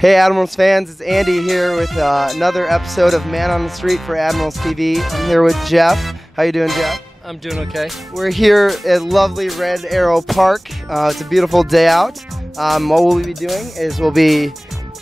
Hey Admirals fans, it's Andy here with uh, another episode of Man on the Street for Admirals TV. I'm here with Jeff. How you doing, Jeff? I'm doing okay. We're here at lovely Red Arrow Park. Uh, it's a beautiful day out. Um, what we'll be doing is we'll be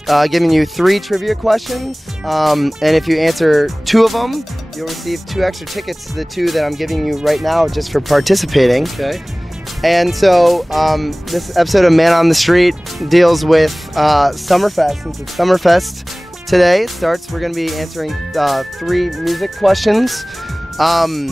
uh, giving you three trivia questions, um, and if you answer two of them, you'll receive two extra tickets to the two that I'm giving you right now just for participating. Okay. And so um, this episode of Man on the Street deals with uh, Summerfest. Since it's Summerfest today, it starts. We're going to be answering uh, three music questions. Um,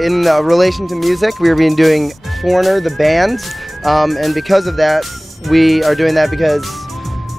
in uh, relation to music, we've been doing Foreigner, the band. Um, and because of that, we are doing that because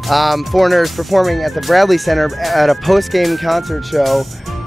um, Foreigner is performing at the Bradley Center at a post-game concert show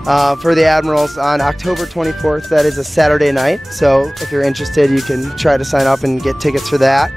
uh, for the Admirals on October 24th. That is a Saturday night. So if you're interested, you can try to sign up and get tickets for that.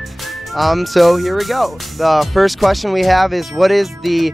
Um, so here we go. The first question we have is what is the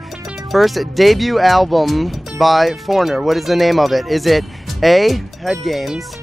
first debut album by Foreigner? What is the name of it? Is it A, Head Games,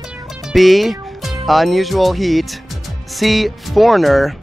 B, Unusual Heat, C, Foreigner,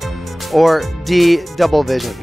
or D, Double Vision?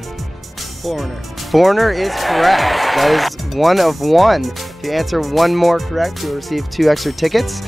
Foreigner. Foreigner is correct. That is one of one. If you answer one more correct, you'll receive two extra tickets.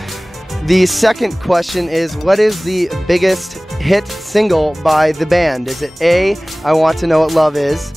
The second question is What is the biggest hit single by the band? Is it A, I Want to Know What Love Is,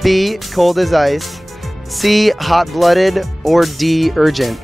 B, Cold as Ice, C, Hot Blooded, or D, Urgent?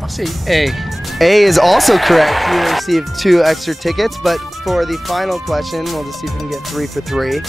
I'll say A. A is also correct. You will receive two extra tickets, but for the final question, we'll just see if we can get three for three.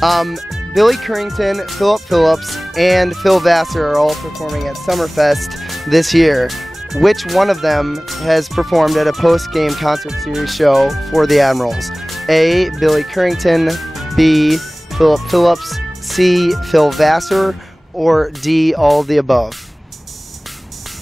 Um, Billy Currington, Philip Phillips, and Phil Vassar are all performing at Summerfest this year. Which one of them has performed at a post game concert series show for the Admirals? A. Billy Currington, B. Philip Phillips, C. Phil Vassar, or D. All the above?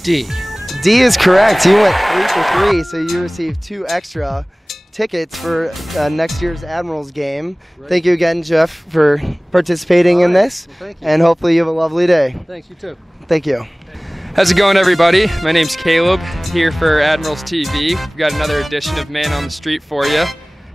D. D is correct. You went three for three, so you received two extra tickets for uh, next year's Admirals game. Thank you again, Jeff, for participating in this, Well, thank you. and hopefully you have a lovely day. Thanks, you too. Thank you. How's it going, everybody? My name's Caleb here for Admirals TV. We've got another edition of Man on the Street for you.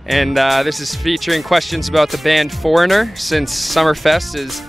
And uh, this is featuring questions about the band Foreigner since Summerfest is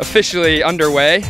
officially underway.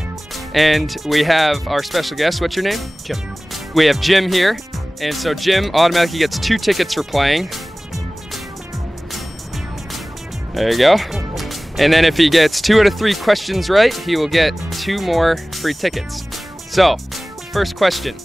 And we have our special guest. What's your name? Jim. We have Jim here. And so Jim automatically gets two tickets for playing. There you go. And then if he gets two out of three questions right, he will get two more free tickets. So, first question.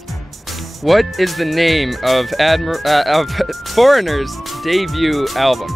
What is the name of Admir- uh, of Foreigner's debut album?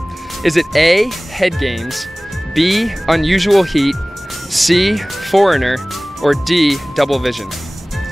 Is it A, Head Games, B, Unusual Heat, C, Foreigner, or D, Double Vision?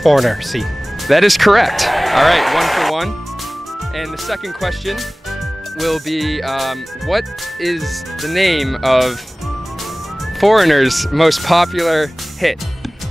Foreigner. C. That is correct. All right, one for one. And the second question will be um, what is the name of Foreigner's most popular hit?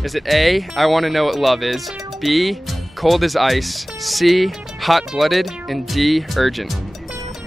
Is it A, I Want to Know What Love Is, B, Cold as Ice, C, Hot Blooded, and D, Urgent?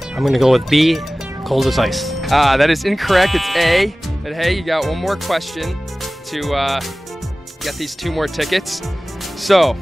I'm gonna go with B. Cold as ice. Ah, that is incorrect. It's A. But hey, you got one more question to uh, get these two more tickets. So,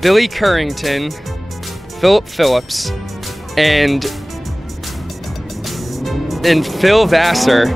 Billy Currington, Philip Phillips, and and Phil Vassar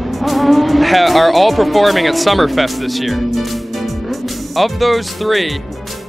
are all performing at Summerfest this year. Of those three,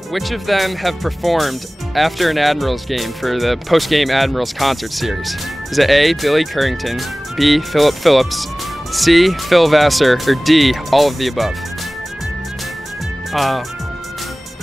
which of them have performed after an Admirals game for the post-game Admirals concert series? Is it A, Billy Currington, B, Philip Phillips, C, Phil Vassar, or D, all of the above? Uh,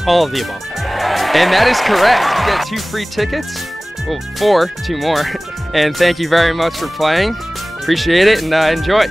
all of the above. And that is correct. You get two free tickets. Well, four, two more. And thank you very much for playing. Appreciate it and uh, enjoy.